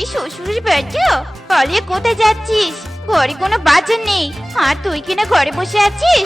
তুই শ্বশুরের বাচ্চা পালিয়ে কোথায় যাচ্ছিস? ঘরে কোনো বাজার নেই। আর তুই কিনা ঘরে বসে আছিস?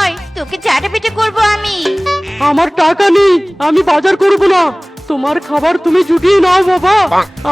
আয় তোকে চাটা পেটে করব আমি। আমার টাকা নেই আমি বাজার করব না। তোমার খাবার তুমি জুটিয়ে নাও বাবা।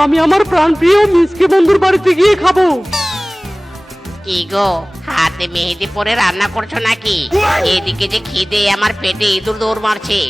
আমি আমার প্রাণপ্রিয় মিসকে বন্ধুর বাড়িতে গিয়ে খাব। কি গো হাতে মেহেদি পরে রান্না করছ নাকি? এদিকে যে খিদে আমার পেটে ইঁদুর দৌড় মারছে।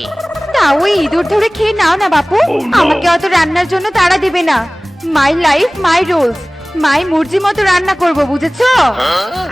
তা ওই ইঁদুর ধরে খেয়ে নাও না বাপু। আমাকে অত রান্নার জন্য তাড়া দেবে না। মাই লাইফ মাই রুলস মাই মুরজি মতো রান্না করব বুঝেছ?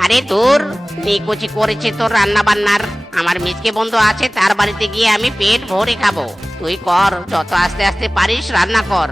আরে তোর নিকুচি করেছে তোর রান্না বান্নার আমার মিসকে বন্ধু আছে তার বাড়িতে গিয়ে আমি পেট ভরে খাব। তুই কর যত আস্তে আস্তে পারিস রান্না কর।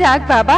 যাক বাবা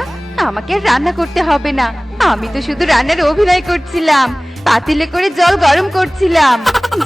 আমাকে রান্না করতে হবে না। আমি তো শুধু রান্নার অভিনয় করছিলাম। পাতিলে করে জল গরম করছিলাম।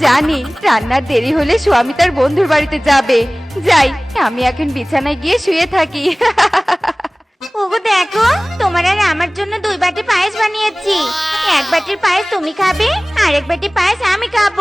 জানি রান্নার দেরি হলে স্বামী তার বন্ধুর বাড়িতে যাবে। যাই আমি এখন বিছানায় গিয়ে শুয়ে থাকি। ওগো দেখো তোমার আর আমার জন্য দুই বাটি পায়েস বানিয়েছি। এক বাটির পায়েস তুমি খাবে আর এক বাটি পায়েস আমি খাব।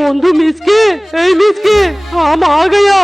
বন্ধু মিসকে এই মিসকে হাম আ গয়া।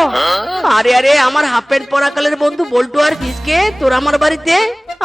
আরে আরে আমার হাফ প্যান্ট পরাকালের বন্ধু বল্টু আর ফিসকে তোর আমার বাড়িতে?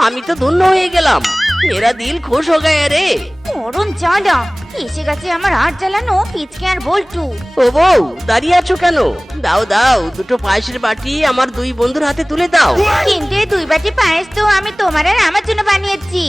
আমি তো ধন্য হয়ে গেলাম। মেরা দিল খুশ হো গায়া রে মরণ জ্বালা এসে গেছে আমার হাত জ্বালানো পিচকে আর বল্টু ও বউ দাঁড়িয়ে আছো কেন দাও দাও দুটো পায়েসের বাটি আমার দুই বন্ধুর হাতে তুলে দাও কিন্তু এই দুই বাটি পায়েস তো আমি তোমার আর আমার জন্য বানিয়েছি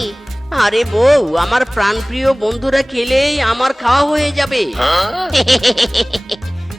আরে বউ আমার প্রাণপ্রিয় বন্ধুরা খেলেই আমার খাওয়া হয়ে যাবে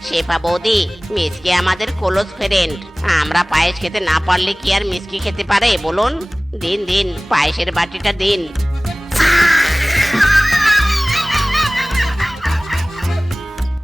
শেফা বৌদি মিসকে আমাদের ক্লোজ ফ্রেন্ড আমরা পায়েস খেতে না পারলে কি আর মিসকে খেতে পারে বলুন দিন দিন পায়েসের বাটিটা দিন।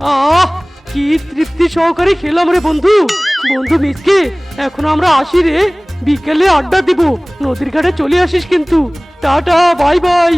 আহ কি তৃপ্তি সহকারে খেলাম রে বন্ধু। বন্ধু মিসকে এখন আমরা আসি রে। বিকেলে আড্ডা দিব। নদীর ঘাটে চলে আসিস কিন্তু। Tata bye bye.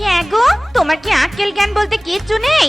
হ্যাঁ গো তোমার কি আক্কেল জ্ঞান বলতে কিচ্ছু নেই?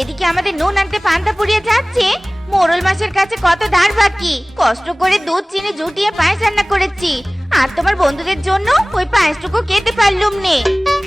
এদিকে আমাদের নুন আনতে পান্তা পুড়িয়ে যাচ্ছে। মোরল মাসের কাছে কত ধার বাকি? কষ্ট করে দুধ চিনি জুটিয়ে পায়েস রান্না করেছি। আর তোমার বন্ধুদের জন্য ওই পায়েসটুকু খেতে পারলুম নে।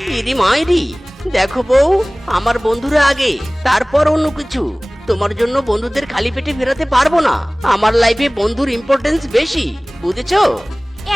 ইরি মাইরি দেখো বউ আমার বন্ধুরা আগে তারপর অন্য কিছু। তোমার জন্য বন্ধুদের খালি পেটে ফেরাতে পারব না। আমার লাইফে বন্ধুর ইম্পর্টেন্স বেশি বুঝেছ?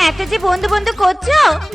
এত যে বন্ধু বন্ধু করছ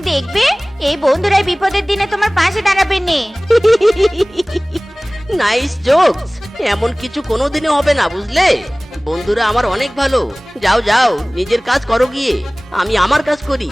দেখবে এই বন্ধুরাই বিপদের দিনে তোমার পাশে দাঁড়াবে নে। নাইস জোকস এমন কিছু কোনোদিনও হবে না বুঝলে? বন্ধুরা আমার অনেক ভালো। যাও যাও নিজের কাজ করো গিয়ে। আমি আমার কাজ করি।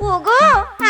ওগো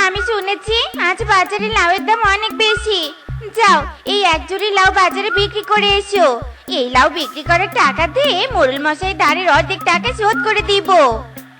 আমি শুনেছি আজ বাজারে লাউয়ের দাম অনেক বেশি। যাও এই এক জুড়ি লাউ বাজারে বিক্রি করে এসো। এই লাউ বিক্রি করার টাকা দিয়ে মোরল মশাই দাঁড়ের অর্ধেক টাকা শোধ করে দিব।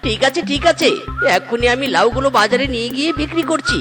ঠিক আছে ঠিক আছে। এক্ষুনি আমি লাউগুলো বাজারে নিয়ে গিয়ে বিক্রি করছি।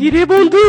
কি রে বন্ধু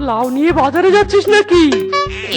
লাউ নিয়ে বাজারে যাচ্ছিস নাকি?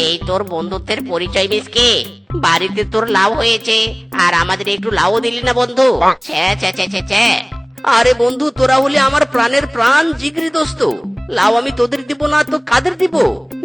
এই তোর বন্ধুত্বের পরিচয় মিসকে বাড়িতে তোর লাভ হয়েছে আর আমাদের একটু লাভও দিলি না বন্ধু। ছ্যা ছ্যা ছ্যা ছ্যা ছ্যা আরে বন্ধু তোরা হলে আমার প্রাণের প্রাণ জিগরি দোস্ত। লাউ আমি তোদের দিব না তো কাদের দিব?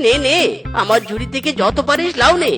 নে নে আমার ঝুড়ি থেকে যত পারিস লাউ নে।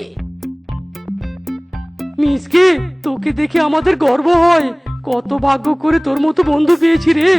মিসকে তোকে দেখে আমাদের গর্ব হয়। কত ভাগ্য করে তোর মতো বন্ধু পেয়েছি রে।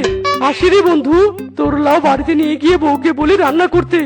আসি রে বন্ধু তোর লাউ বাড়িতে নিয়ে গিয়ে বউকে বলে রান্না করতে।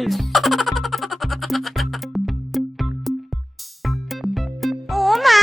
ও মা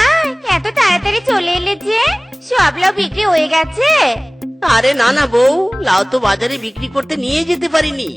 এত তাড়াতাড়ি চলে এলে যে সব লাউ বিক্রি হয়ে গেছে। আরে না না বউ লাউ তো বাজারে বিক্রি করতে নিয়ে যেতে পারিনি।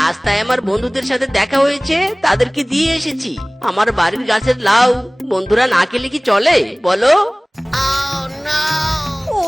রাস্তায় আমার বন্ধুদের সাথে দেখা হয়েছে তাদেরকে দিয়ে এসেছি। আমার বাড়ির গাছের লাউ বন্ধুরা না খেলে কি চলে? বলো।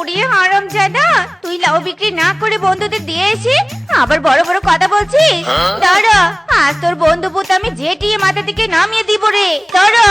ওরে হারাম জাদা। তুই লাউ বিক্রি না করে বন্ধুদের দিয়ে এসে আবার বড় বড় কথা বলছিস? দাঁড়া আজ তোর বন্ধু পুত আমি জেটিয়ে মাথা থেকে নামিয়ে দিব রে। দাঁড়া।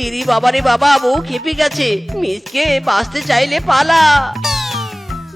ইরি বাবারে বাবা বউ খেপে গেছে। মিসকে বাঁচতে চাইলে পালা।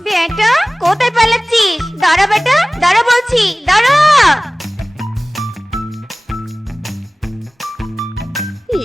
বেটা কোথায় পালাচ্ছিস? দাঁড়া বেটা দাঁড়া বলছি দাঁড়া।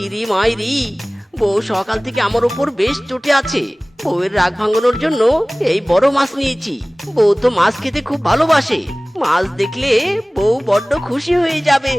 ইরি মাইরি বউ সকাল থেকে আমার উপর বেশ চটে আছে। বউয়ের রাগ ভাঙানোর জন্য এই বড় মাছ নিয়েছি। বউ তো মাছ খেতে খুব ভালোবাসে। মাছ দেখলে বউ বড্ড খুশি হয়ে যাবে।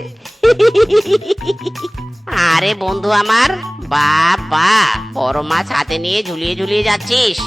আরে বন্ধু আমার বা বা বড় মাছ হাতে নিয়ে ঝুলিয়ে ঝুলিয়ে যাচ্ছিস।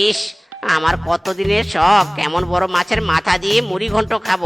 ইস আমার কতদিনের শখ? কেমন বড় মাছের মাথা দিয়ে মুড়ি ঘন্ট খাব?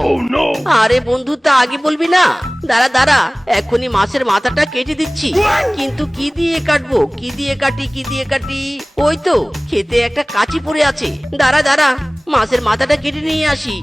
আরে বন্ধু তা আগে বলবি না। দাঁড়া দাঁড়া এখনই মাছের মাথাটা কেটে দিচ্ছি। কিন্তু কি দিয়ে কাটবো? কি দিয়ে কাটি কি দিয়ে কাটি? ওই তো খেতে একটা কাঁচি পড়ে আছে। দাঁড়া দাঁড়া মাছের মাথাটা কেটে নিয়ে আসি।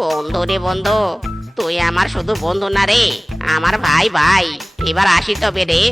বন্ধু রে বন্ধু তুই আমার শুধু বন্ধু না রে আমার ভাই ভাই। এবার আসি তবে রে।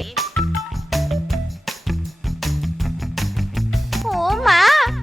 মা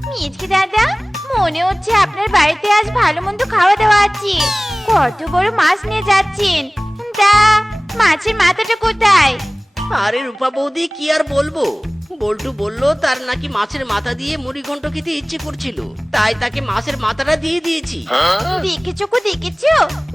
মিচকে দাদা মনে হচ্ছে আপনার বাড়িতে আজ ভালো মন্দ খাওয়া দাওয়া আছে। কত বড় মাছ নিয়ে যাচ্ছেন। তা মাছের মাথাটা কোথায়? আরে রূপা বৌদি কি আর বলব? বল্টু বলল তার নাকি মাছের মাথা দিয়ে মুড়ি ঘন্ট খেতে ইচ্ছে করছিল। তাই তাকে মাছের মাথাটা দিয়ে দিয়েছি। দেখেছ কো দেখেছ?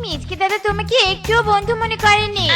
মিচকে দাদা তোমাকে একটুও বন্ধু মনে করেনি।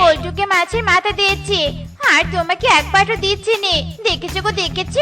বল্টুকে মাছের মাথা দিয়েছে আর তোমাকে এক পাটও দিচ্ছে নে। দেখেছ কো দেখেছ?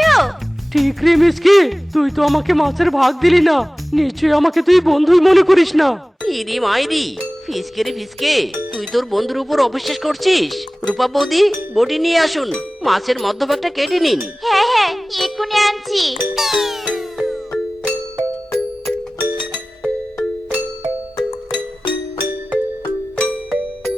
ঠিক রে মিসকে তুই তো আমাকে মাছের ভাগ দিলি না। নিশ্চয়ই আমাকে তুই বন্ধুই মনে করিস না। ইরি মাইরি ফিসকে রে ফিসকে তুই তোর বন্ধুর উপর অবিশ্বাস করছিস? রূপা বৌদি বটি নিয়ে আসুন মাছের মধ্যভাগটা কেটে নিন। হ্যাঁ হ্যাঁ এক্ষুনি আনছি।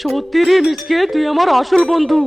সত্যি রে মিসকে তুই আমার আসল বন্ধু।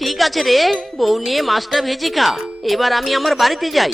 ঠিক আছে রে বউ নিয়ে মাছটা ভেজে খা। এবার আমি আমার বাড়িতে যাই।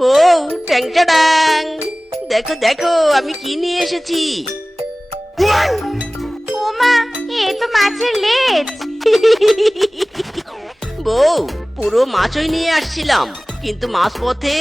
বউ ট্যাংটা ড্যাং দেখো দেখো আমি কি নিয়ে এসেছি। ও মা এ তো মাছের লেজ। বউ পুরো মাছই নিয়ে আসছিলাম কিন্তু মাছ পথে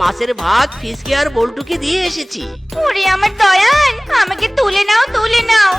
মাছের ভাগ ফিসকে আর বল্টুকে দিয়ে এসেছি। ওরে আমার দয়াল আমাকে তুলে নাও তুলে নাও।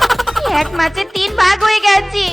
এক মাছের তিন ভাগ হয়ে গেছে।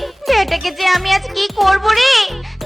এটাকে যে আমি আজ কি করব রে?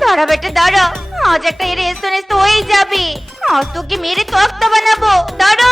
ধরো বেটা ধরো আজ একটা এর রেস্টুরেন্ট হয়ে যাবে। আজ তোকে মেরে তক্তা বানাবো। দাঁড়া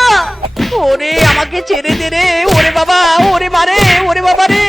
ওরে আমাকে ছেড়ে দে রে। ওরে বাবা ওরে মারে ওরে বাবা রে।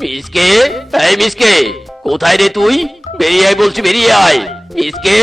মিসকে এই মিসকে কোথায় রে তুই? বেরিয়ে আয় বলছি বেরিয়ে আয়। মিসকে?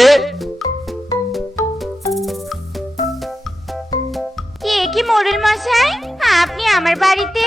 এ কি মোড়ল মশাই? আপনি আমার বাড়িতে?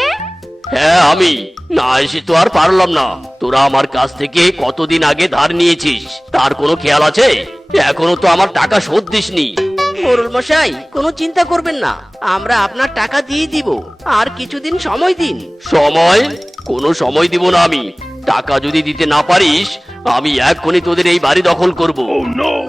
হ্যাঁ আমি। না এসে তো আর পারলাম না। তোরা আমার কাছ থেকে কতদিন আগে ধার নিয়েছিস? তার কোনো খেয়াল আছে? এখনও তো আমার টাকা শোধ দিসনি। মোরল মশাই কোনো চিন্তা করবেন না। আমরা আপনার টাকা দিয়ে দিব। আর কিছুদিন সময় দিন। সময়? কোনো সময় দিব না আমি। টাকা যদি দিতে না পারিস আমি এক্ষুনি তোদের এই বাড়ি দখল করব।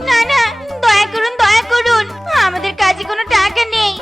না না দয়া করুন দয়া করুন। আমাদের কাছে কোনো টাকা নেই।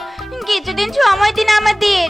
কিছুদিন সময় দিন আমাদের।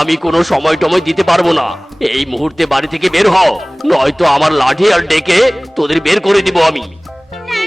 আমি কোনো সময় টময় দিতে পারব না। এই মুহূর্তে বাড়ি থেকে বের হও। নয়তো আমার লাঠি আর ডেকে তোদের বের করে দিব আমি।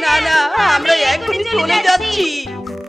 না না আমরা এখনই চলে যাচ্ছি।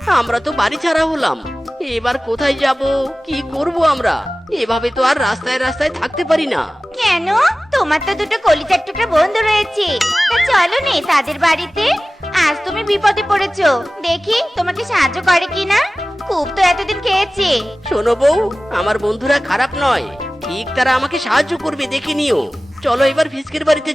আমরা তো বাড়ি ছাড়া হলাম। এবার কোথায় যাব? কি করব আমরা? এভাবে তো আর রাস্তায় রাস্তায় থাকতে পারি না। কেন? তোমার তো দুটো কলিজার টুকরা বন্ধু রয়েছে। তা চলো নে তাদের বাড়িতে। আজ তুমি বিপদে পড়েছো। দেখি তোমাকে সাহায্য করে কিনা। খুব তো এতদিন খেয়েছে। শোনো বউ আমার বন্ধুরা খারাপ নয়। ঠিক তারা আমাকে সাহায্য করবে দেখে নিও। চলো এবার ফিসকের বাড়িতে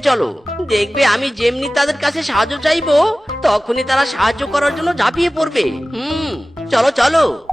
চলো। দেখবে আমি যেমনি তাদের কাছে সাহায্য চাইব তখনই তারা সাহায্য করার জন্য ঝাঁপিয়ে পড়বে। হুম চলো চলো।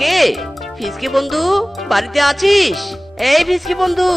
ফিসকে ফিসকে বন্ধু বাড়িতে আছিস? এই ফিসকে বন্ধু।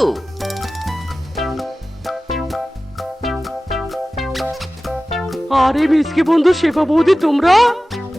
আরে মিসকে বন্ধু শেফা বৌদি তোমরা?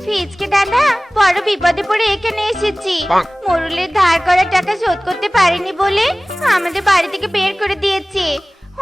ফিজকে দাদা বড় বিপদে পড়ে এখানে এসেছি। মুরুলের ধার করা টাকা শোধ করতে পারেনি বলে আমাদের বাড়ি থেকে বের করে দিয়েছে।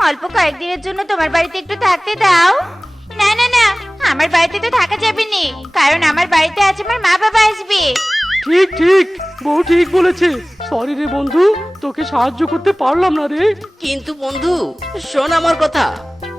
অল্প কয়েকদিনের জন্য তোমার বাড়িতে একটু থাকতে দাও। না না না আমার বাড়িতে তো থাকা যাবে না কারণ আমার বাড়িতে আজ আমার মা বাবা আসবে। ঠিক ঠিক। বউ ঠিক বলেছে। সরি রে বন্ধু তোকে সাহায্য করতে পারলাম না রে। কিন্তু বন্ধু শোন আমার কথা।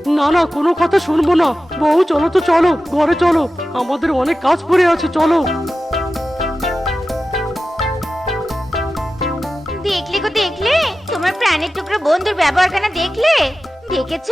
না না কোনো কথা শুনব না। বউ চলো তো চলো। ঘরে চলো। আমাদের অনেক কাজ পড়ে আছে চলো। দেখলে গো দেখলে। তোমার প্রাণের টুকরো বন্ধুর ব্যবহার কেন দেখলে? দেখেছ?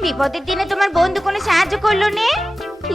বিপদের দিনে তোমার বন্ধু কোনো সাহায্য করল নে?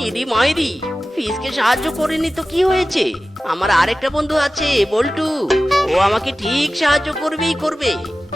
ইরি মাইরি ফিসকে সাহায্য করেনি তো কি হয়েছে? আমার আরেকটা বন্ধু আছে বল্টু। ও আমাকে ঠিক সাহায্য করবেই করবে।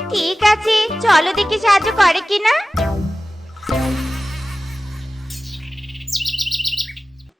ঠিক আছে চলো দেখি সাহায্য করে কিনা।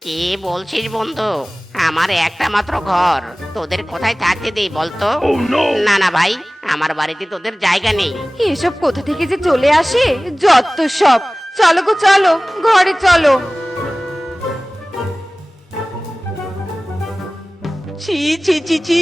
কে বলছিস বন্ধু? আমার একটা মাত্র ঘর। তোদের কোথায় থাকতে দেই বলতো? না না ভাই আমার বাড়িতে তোদের জায়গা নেই। এসব কোথা থেকে যে চলে আসে? যত সব। চলো গো চলো ঘরে চলো। ছি ছি ছি ছি।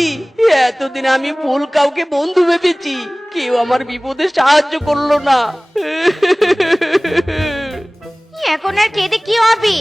এতদিন আমি ভুল কাউকে বন্ধু ভেবেছি। কেউ আমার বিপদে সাহায্য করল না। এখন আর কেঁদে কি হবে?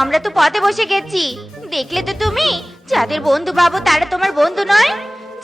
আমরা তো পথে বসে গেছি। দেখলে তো তুমি, যাদের বন্ধু ভাবো তারা তোমার বন্ধু নয়।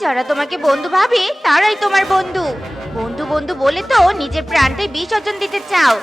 যারা তোমাকে বন্ধু ভাবে, তারাই তোমার বন্ধু। বন্ধু বন্ধু বলে তো নিজের প্রাণটাই বিসর্জন দিতে চাও।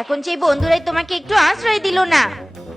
এখন সেই বন্ধুরাই তোমাকে একটু আশ্রয় দিল না।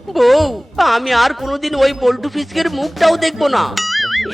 বউ আমি আর কোনোদিন ওই বল্টু ফিসকের মুখটাও দেখব না।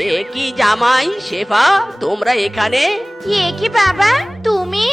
এ কি জামাই শেফা তোমরা এখানে? এ কি বাবা তুমি?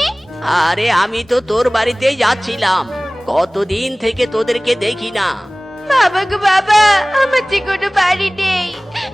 আরে আমি তো তোর বাড়িতেই যাচ্ছিলাম। কতদিন থেকে তোদেরকে দেখি না। বাবা গো বাবা আমার যে কোনো বাড়ি নেই।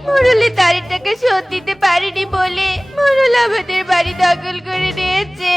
মোরলে তারের টাকা শোধ দিতে পারিনি বলে মোরল আমাদের বাড়ি দখল করে নিয়েছে।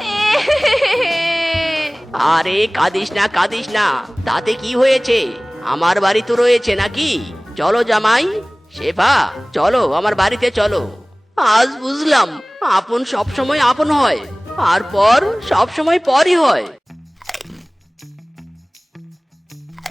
আরে কাঁদিস না কাঁদিস না। তাতে কি হয়েছে? আমার বাড়ি তো রয়েছে নাকি? চলো জামাই। শেফা, চলো, আমার বাড়িতে চলো। আজ বুঝলাম, আপন সব সময় আপন হয়, আর পর সব সময় পরই হয়।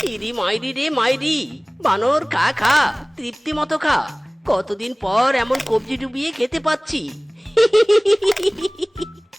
ইরি মাইরি রে মাইরি, বানর, খা খা, তৃপ্তি মতো খা। কতদিন পর এমন কবজি ডুবিয়ে খেতে পাচ্ছি।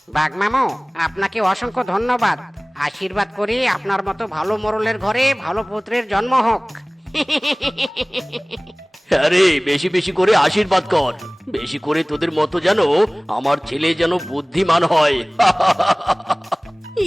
বাগমামু, আপনাকে অসংখ্য ধন্যবাদ। আশীর্বাদ করি আপনার মতো ভালো মরলের ঘরে ভালো পুত্রের জন্ম হোক। আরে বেশি বেশি করে আশীর্বাদ কর। বেশি করে তোদের মতো যেন আমার ছেলে যেন বুদ্ধিমান হয়।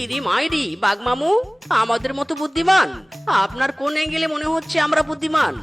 ইরি মাইরি বাগমামু আমাদের মতো বুদ্ধিমান। আপনার কোন অ্যাঙ্গেলে মনে হচ্ছে আমরা বুদ্ধিমান?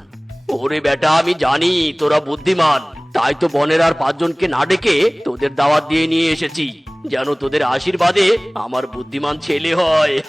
ওরে বেটা আমি জানি তোরা বুদ্ধিমান। তাই তো বনের আর পাঁচজনকে না ডেকে তোদের দাওয়াত দিয়ে নিয়ে এসেছি। যেন তোদের আশীর্বাদে আমার বুদ্ধিমান ছেলে হয়।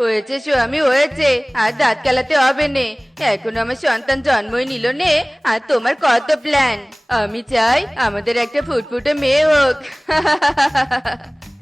হয়েছে স্বামী হয়েছে। আর দাঁত কালাতে হবে নে। এখন আমার সন্তান জন্মই নিল নে আর তোমার কত প্ল্যান আমি চাই আমাদের একটা ফুটফুটে মেয়ে হোক।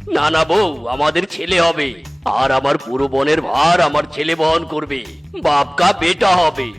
না না বউ আমাদের ছেলে হবে। আর আমার পুরো বনের ভার আমার ছেলে বহন করবে। বাপকা বেটা হবে।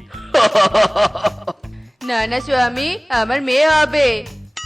না না স্বামী আমার মেয়ে হবে।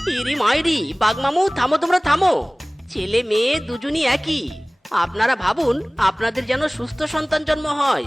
ইরি মাইরি, বাগমামু, থামো তোমরা, থামো। ছেলে মেয়ে দুজনই একই। আপনারা ভাবুন, আপনাদের যেন সুস্থ সন্তান জন্ম হয়।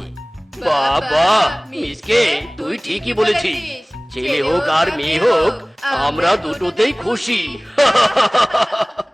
বাবা, মিসকে, তুই ঠিকই বলেছিস। ছেলে হোক আর মেয়ে হোক, আমরা দুটোতেই খুশি।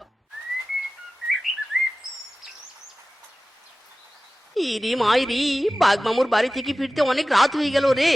ইরি মাইরি বাগমামুর বাড়ি থেকে ফিরতে অনেক রাত হয়ে গেল রে।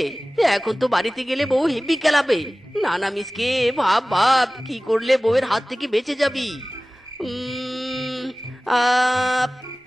এখন তো বাড়িতে গেলে বউ হেব্বি খেলাবে। না না মিসকে, ভাব ভাব, কি করলে বউয়ের হাত থেকে বেঁচে যাবি?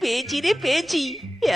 পেয়েছি রে, পেয়েছি।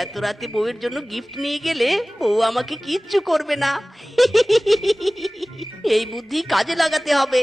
এত রাতে বউয়ের জন্য গিফট নিয়ে গেলে বউ আমাকে কিচ্ছু করবে না। এই বুদ্ধি কাজে লাগাতে হবে।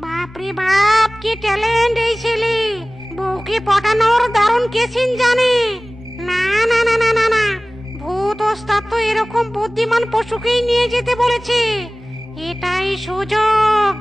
বাপরে বাপ, কি ট্যালেন্ট এই ছেলে। বউকে পটানোর দারুণ কেসিন জানে। না না না না না না। ভূত ওস্তাদ তো এরকম বুদ্ধিমান পশুকেই নিয়ে যেতে বলেছে। এটাই সুযোগ।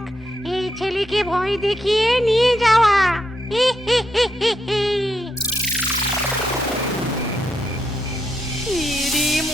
এই ছেলেকে ভয় দেখিয়ে নিয়ে যাওয়া।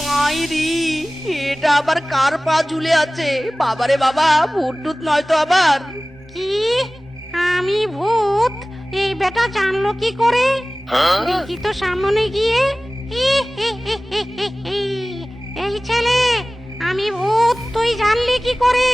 মাইরি, এটা আবার কার পা ঝুলে আছে? বাবারে বাবা ভূত টুত নয় তো আবার। কি? আমি ভূত। এই বেটা জানলো কি করে? দেখি তো সামনে গিয়ে। এই ছেলে আমি ভূত তুই জানলি কি করে?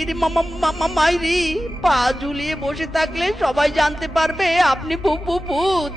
ইরি মামা মামা মাইরি পা ঝুলিয়ে বসে থাকলে সবাই জানতে পারবে আপনি ভূত।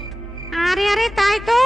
আরে আরে তাই তো।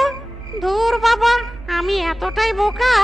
ধুর বাবা আমি এতটাই বোকা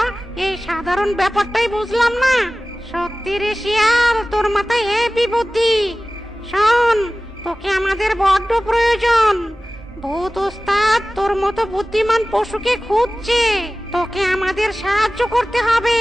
এই সাধারণ ব্যাপারটাই বুঝলাম না। সত্যি রে শিয়াল তোর মাথায় হেভি বুদ্ধি শোন তোকে আমাদের বড্ড প্রয়োজন। ভূত ওস্তাদ তোর মতো বুদ্ধিমান পশুকে খুঁজছে। তোকে আমাদের সাহায্য করতে হবে।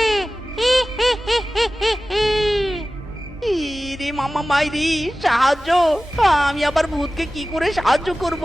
হি হি হি হি হি হি। ইরি মামা মাইরি সাহায্য? আমি আবার ভূতকে কি করে সাহায্য করব?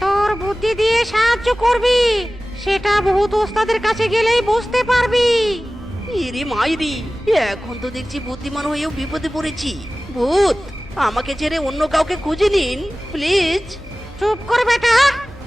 তোর বুদ্ধি দিয়ে সাহায্য করবি। সেটা ভূত ওস্তাদের কাছে গেলেই বুঝতে পারবি। ইরি মাইরি এখন তো দেখছি বুদ্ধিমান হয়েও বিপদে পড়েছি। ভূত আমাকে ছেড়ে অন্য কাউকে খুঁজে নিন প্লিজ। চুপ কর বেটা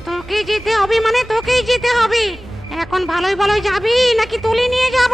তোকে যেতে হবে মানে তোকেই যেতে হবে। এখন ভালোই ভালোই যাবি নাকি তুলে নিয়ে যাব?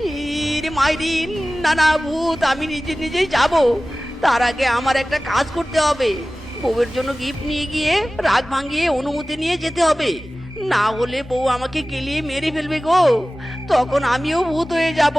ইরে মাইরি না না ভূত আমি নিজে নিজেই যাব। তার আগে আমার একটা কাজ করতে হবে। বউয়ের জন্য গিফট নিয়ে গিয়ে রাগ ভাঙিয়ে অনুমতি নিয়ে যেতে হবে। না হলে বউ আমাকে কেলিয়ে মেরে ফেলবে গো। তখন আমিও ভূত হয়ে যাব।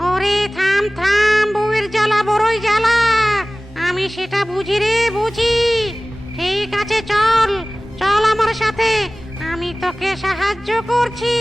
ওরে থাম থাম, বউয়ের জ্বালা বড়ই জ্বালা। আমি সেটা বুঝি রে, বুঝি। ঠিক আছে, চল চল আমার সাথে। আমি তোকে সাহায্য করছি।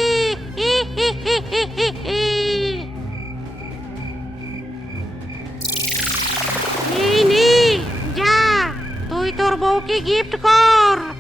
এই নে, যা, তুই তোর বউকে গিফট কর।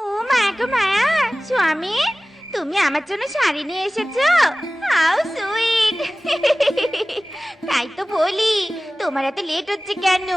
ও মা গো মায়া স্বামী তুমি আমার জন্য শাড়ি নিয়ে এসেছ? How sweet. তাই তো বলি তোমার এত লেট হচ্ছে কেন?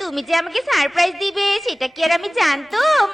তুমি যে আমাকে সারপ্রাইজ দিবে সেটা কি আর আমি জানতাম?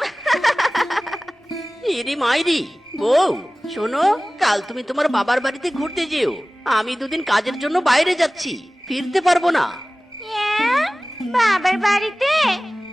ইরে মাইরি বউ শোনো কাল তুমি তোমার বাবার বাড়িতে ঘুরতে যেও। আমি দুদিন কাজের জন্য বাইরে যাচ্ছি ফিরতে পারব না। হ্যাঁ? বাবার বাড়িতে?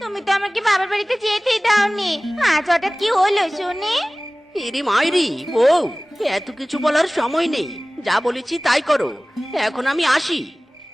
তুমি তো আমাকে বাবার বাড়িতে যেতেই দাওনি। আজ হঠাৎ কি হলো শুনি? ইরি মাইরি বউ এত কিছু বলার সময় নেই। যা বলেছি তাই করো। এখন আমি আসি।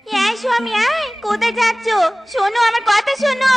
হ্যাঁ স্বামী আয়। কোথায় যাচ্ছ? শোনো আমার কথা শোনো।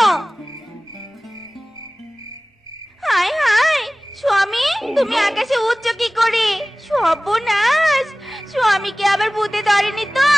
হায় হায় স্বামী তুমি আকাশে উচ্চ কি করে? সর্বনাশ! স্বামীকে আবার ভূতে ধরেনি তো?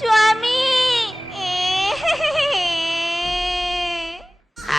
স্বামী!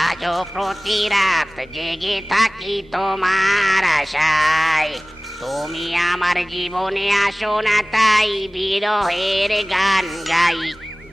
আজও প্রতি রাত জেগে থাকি তোমার আশায়। তুমি আমার জীবনে আসো না তাই বিরহের গান গাই।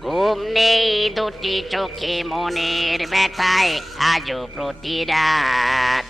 ঘুম নেই দুটি চোখে মনের ব্যথায় আজও প্রতি রাত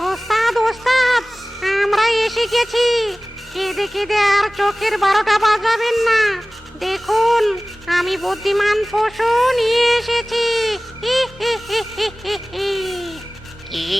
ওস্তাদ ওস্তাদ, আমরা এসে গেছি। কেঁদে কেঁদে আর চোখের বারোটা বাজাবেন না। দেখুন আমি বুদ্ধিমান পশু নিয়ে এসেছি। কি?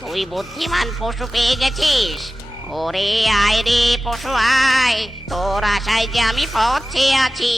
তুই বুদ্ধিমান পশু পেয়ে গেছিস? ওরে আয় রে পশু আয়। তোর আশায় যে আমি পথ চেয়ে আছি।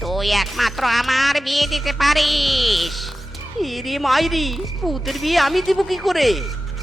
তুই একমাত্র আমার বিয়ে দিতে পারিস। ইরি মাইরি ভূতের বিয়ে আমি দিব কি করে?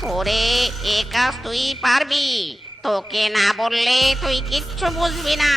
ওরে এ কাজ তুই পারবি। তোকে না বললে তুই কিচ্ছু বুঝবি না।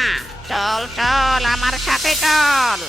চল চল, আমার সাথে চল।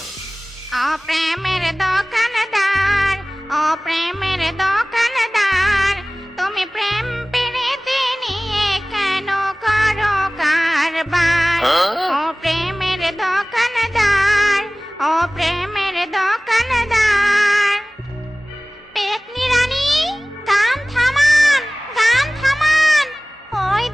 ও প্রেমের দোকানদার ও প্রেমের দোকানদার।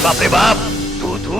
ওরে বাপরে বাপ। তু তু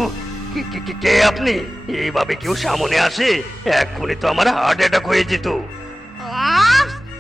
কি আপনি? এইভাবে কেউ সামনে আসে এক্ষুনি তো আমার হার্ট অ্যাটাক হয়ে যেত।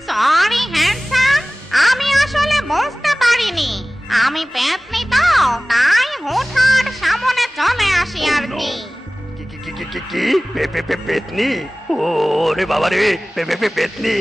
সরি হ্যান্ডসাম আমি আসলে বুঝতে পারিনি। আমি পেতনি তো তাই হুটহাট সামনে চলে আসি আর কি। কি পেতনি? ওরে বাবা রে পেতনি।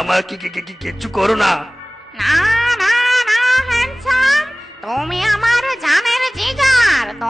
আমার কি কি কি কি কিচ্ছু করো না। না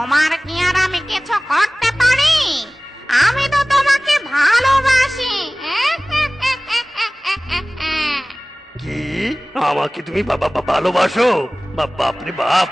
তোমার কি আর আমি কিছু করতে পারি? আমি তো তোমাকে ভালোবাসি। কি? আমাকে তুমি বাবা ভালোবাসো? বা- বাপরে বাপ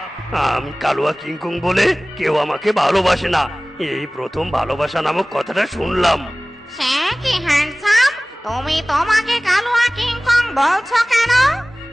আমি কালুয়া কিংকং বলে কেউ আমাকে ভালোবাসে না। এই প্রথম ভালোবাসা নামক কথাটা শুনলাম। সে কি হ্যান্ডসাম তুমি তোমাকে কালুয়া কিংকং বলছো কেন?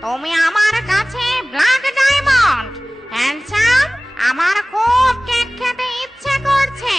তুমি আমার কাছে ব্ল্যাক ডায়মন্ড হ্যান্ডসাম আমার খুব কেক খেতে ইচ্ছে করছে।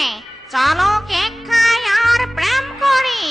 চলো কেক খাই আর প্রেম করি।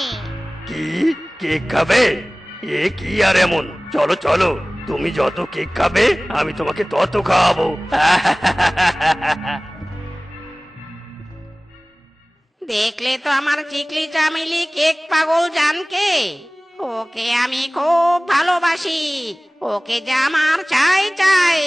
কি? কেক খাবে? এ কি আর এমন? চলো চলো। তুমি যত কেক খাবে আমি তোমাকে তত খাওয়াবো। দেখলে তো আমার চিকলি চামিলি কেক পাগল জানকে। ওকে আমি খুব ভালোবাসি। ওকে যে আমার চাই চাই।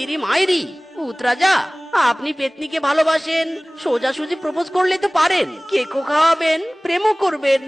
ইরি মাইরি। উতরাজা আপনি পেতনিকে ভালোবাসেন সোজাসুজি প্রপোজ করলে তো পারেন। কেকও খাওয়াবেন প্রেমও করবেন।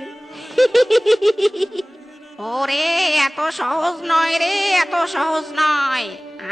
ওরে এত সহজ নয় রে এত সহজ নয়।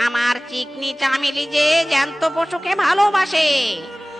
আমার চিকনি চামেলি যে জ্যান্ত পশুকে ভালোবাসে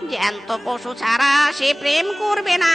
জ্যান্ত পশু ছাড়া সে প্রেম করবে না।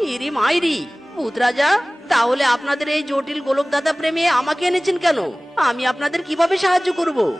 ইরি মাইরি উতরাজা তাহলে আপনাদের এই জটিল গোলকদাদা প্রেমে আমাকে এনেছেন কেন? আমি আপনাদের কীভাবে সাহায্য করব?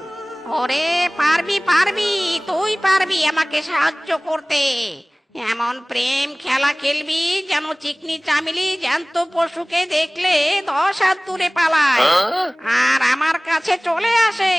ওরে পারবি পারবি তুই পারবি আমাকে সাহায্য করতে। এমন প্রেম খেলা খেলবি যেন চিকনি চামিলি জ্যান্ত পশুকে দেখলে দশ হাত দূরে পালায়। আর আমার কাছে চলে আসে।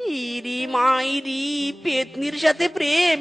ইরি মাইরি পেতনির সাথে প্রেম।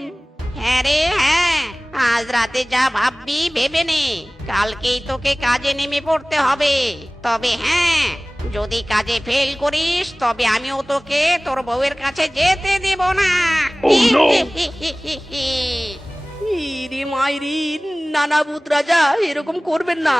হ্যাঁ রে হ্যাঁ আজ রাতে যা ভাববি ভেবে নে। কালকেই তোকে কাজে নেমে পড়তে হবে। তবে হ্যাঁ যদি কাজে ফেল করিস তবে আমিও তোকে তোর বউয়ের কাছে যেতে দেব না। ইরি মাইরি নানা ভূত রাজা এরকম করবেন না।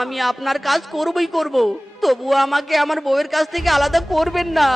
আমি আপনার কাজ করবই করব। তবুও আমাকে আমার বউয়ের কাছ থেকে আলাদা করবেন না।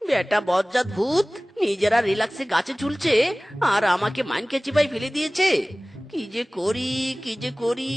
বেটা বজ্জাত ভূত নিজেরা রিল্যাক্সে গাছে ঝুলছে আর আমাকে মাইনকে চিপাই ফেলে দিয়েছে। কি যে করি কি যে করি?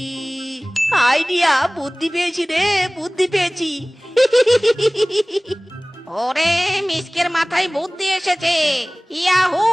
আইডিয়া বুদ্ধি পেয়েছি রে বুদ্ধি পেয়েছি। ওরে মিসকের মাথায় বুদ্ধি এসেছে। ইয়াহু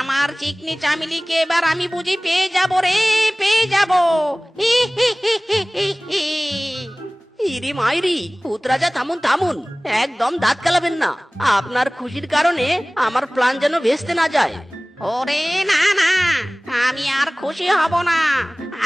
আমার চিকনি চামিলিকে এবার আমি বুঝি পেয়ে যাব রে পেয়ে যাব। ইরি মাইরি পুতরাজা থামুন থামুন। একদম দাঁত কালাবেন না। আপনার খুশির কারণে আমার প্ল্যান যেন ভেস্তে না যায়। ওরে না না, আমি আর খুশি হব না।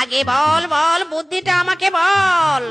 আগে বল বল, বুদ্ধিটা আমাকে বল।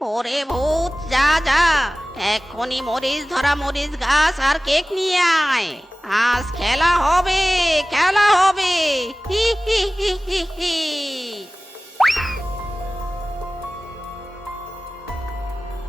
ওরে ভূত, যা যা, এক্ষুনি মরিচ ধরা মরিচ গাছ আর কেক নিয়ে আয়। আজ খেলা হবে খেলা হবে।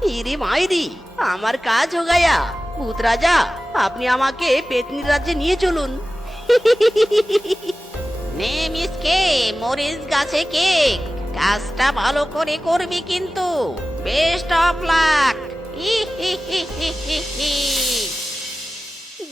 ইরি মাইরি আমার কাজ হো গায়া। পুতরাজা আপনি আমাকে পেতনির রাজ্যে নিয়ে চলুন। নে মিসকে, মরিচ গাছে কেক। কাজটা ভালো করে করবি কিন্তু। Best of luck.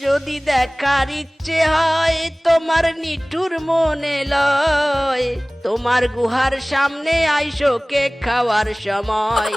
যদি দেখার ইচ্ছে হয় তোমার নিঠুর মনে লয় তোমার গুহার সামনে আইসো কেক খাওয়ার সময়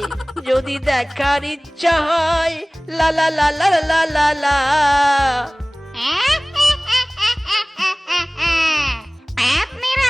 যদি দেখার ইচ্ছা হয় লালা লালা লালা লা লা প্যাতনিরা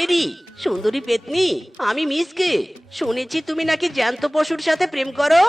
মাইরি, সুন্দরী পেতনি, আমি মিসকে। শুনেছি তুমি নাকি জ্যান্ত পশুর সাথে প্রেম করো।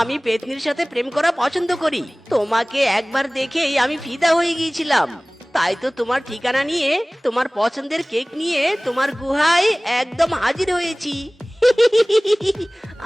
আমি পেতনির সাথে প্রেম করা পছন্দ করি। তোমাকে একবার দেখেই আমি ফিদা হয়ে গিয়েছিলাম। তাই তো তোমার ঠিকানা নিয়ে, তোমার পছন্দের কেক নিয়ে, তোমার গুহায় একদম হাজির হয়েছি।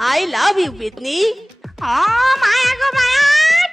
আই লাভ ইউ পেতনি। ও মায়া গো মায়া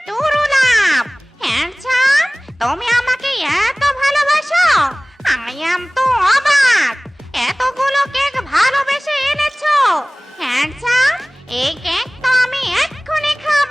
টুরুলাভ হ্যান্ডসাম তুমি আমাকে এত ভালোবাসো। আই এম তো অবাক। এতগুলো কেক ভালোবেসে এনেছো? হ্যান্ডসাম এই কেক তো আমি এক্ষুনি খাব।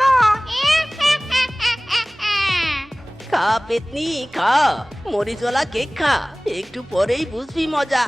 খা পেতনি খা। মরিচওয়ালা কেক খা। একটু পরেই বুঝবি মজা।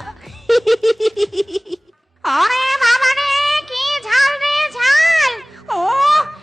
ওরে বাবা রে কি ঝাল রে ঝাল। ও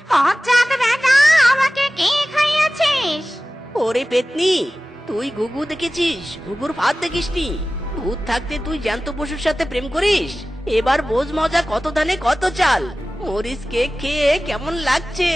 হজ্জাত বেটা আমাকে কি খাইয়েছিস? ওরে পেতনি তুই গুগু দেখেছিস? গুগুর ফাঁদ দেখিসনি? ভূত থাকতে তুই জ্যান্ত পশুর সাথে প্রেম করিস? এবার বোঝ মজা কত ধানে কত চাল। মরিস কেক খেয়ে কেমন লাগছে?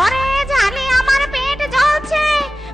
ওরে জানি আমার পেট জ্বলছে।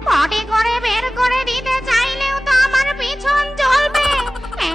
পটি করে বের করে দিতে চাইলেও তো আমার পিছন জ্বলবে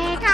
এটা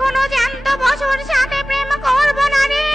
কোনো জ্যান্ত পশুর সাথে প্রেম করব না রে।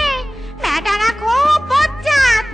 বেটারা খুব বজ্জাত।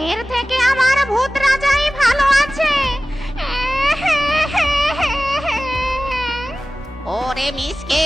এর থেকে আমার ভূত রাজাই ভালো আছে। ওরে মিসকে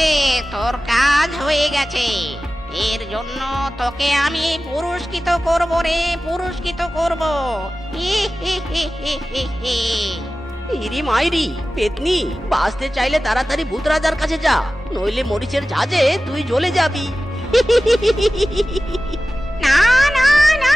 তোর কাজ হয়ে গেছে। এর জন্য তোকে আমি পুরস্কৃত করব রে পুরস্কৃত করব। ইরি মাইরি পেতনি বাঁচতে চাইলে তাড়াতাড়ি ভূত রাজার কাছে যা নইলে মরিচের ঝাঁজে তুই জ্বলে যাবি। না না না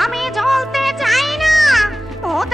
আমি জ্বলতে চাই না। ভূত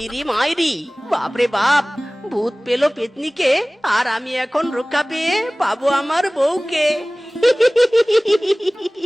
ইরি মাইরি। বাপরে বাপ, ভূত পেল পেতনিকে, আর আমি এখন রক্ষা পেয়ে পাবো আমার বউকে।